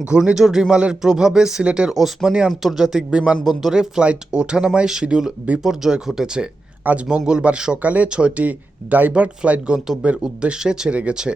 ঘূর্ণিঝড় রিমালের প্রভাবে সিলেটের ওসমানী আন্তর্জাতিক বিমানবন্দরে ফ্লাইট ওঠানামায় শিডিউল বিপর্যয় ঘটেছে। আজ মঙ্গলবার সকালে ছয়টি ডাইভার্ট ফ্লাইট গন্তব্যের উদ্দেশ্যে ছেড়ে গেছে।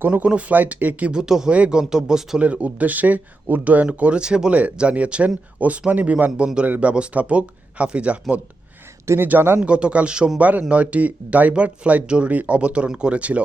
কোনো কোনো ফ্লাইট একীভূত হয়ে গন্তব্যস্থলের উদ্দেশ্যে উড্ডয়ন করেছে বলে জানিয়েছেন ওসমানী বিমানবন্দরের ব্যবস্থাপক হাফিজ আহমদ। তিনি জানান, গতকাল সোমবার নয়টি ডাইভার্ট ফ্লাইট জরুরি অবতরণ করেছিল।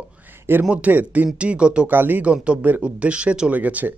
এর মধ্যে তিনটি গতকালই গন্তব্যের উদ্দেশ্যে চলে গেছে।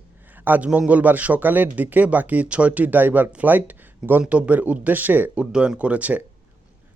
আজ মঙ্গলবার সকালের দিকে বাকি ছয়টি ডাইভার্ট ফ্লাইট গন্তব্যের উদ্দেশ্যে উড্ডয়ন করেছে।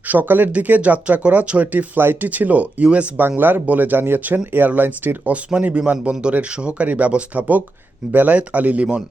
সকালের দিকে যাত্রা করা ছয়টি ফ্লাইটই ছিল ইউএস বাংলার বলে জানিয়েছেন এয়ারলাইন্সটির ওসমানী বিমানবন্দরের সহকারী ব্যবস্থাপক বেলায়েত আলী লিমন।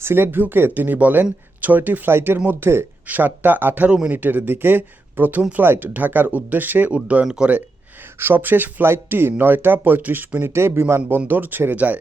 সিলেট ভিউকে তিনি বলেন, ছয়টি ফ্লাইটের মধ্যে সাতটা আঠারো মিনিটের দিকে প্রথম ফ্লাইট ঢাকার উদ্দেশ্যে উড্ডয়ন করে। সবশেষ ফ্লাইটটি নয়টা পঁয়ত্রিশ মিনিটে বিমানবন্দর ছেড়ে যায়।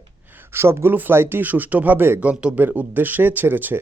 সবগুলো ফ্লাইটই সুষ্ঠুভাবে গন্তব্যের উদ্দেশ্যে ছেড়েছে।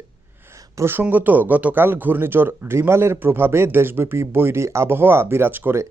প্রসঙ্গত, গতকাল ঘূর্ণিঝড় রিমালের প্রভাবে দেশব্যাপী বৈরী আবহাওয়া বিরাজ করে।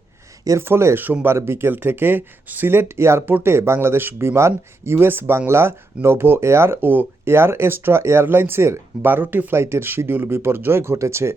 এর ফলে সোমবার বিকেল থেকে সিলেট এয়ারপোর্টে Bangladesh Biman US Bangla, Novo air ও এয়ার এস্ট্রা এয়ারলাইন্সের বারোটি ফ্লাইটের শিডিউল বিপর্যয় ঘটেছে।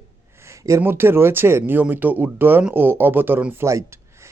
এর মধ্যে রয়েছে নিয়মিত উড্ডয়ন ও অবতরণ ফ্লাইট।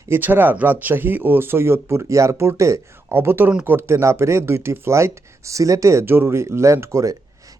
এছাড়া রাজশাহী ও সৈয়দপুর এয়ারপোর্টে অবতরণ করতে না পেরে দুইটি ফ্লাইট সিলেটে জরুরি ল্যান্ড করে,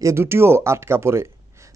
এ দুটিও আটকা পড়ে।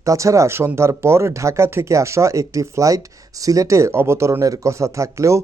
তাছাড়া সন্ধ্যার পর ঢাকা থেকে আসা একটি ফ্লাইট সিলেটে অবতরণের কথা থাকলেও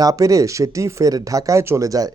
না পেরে সেটি ফের ঢাকায় চলে যায়।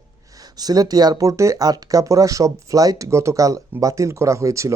সিলেট এয়ারপোর্টে আটকা পড়া সব ফ্লাইট গতকাল বাতিল করা হয়েছিল।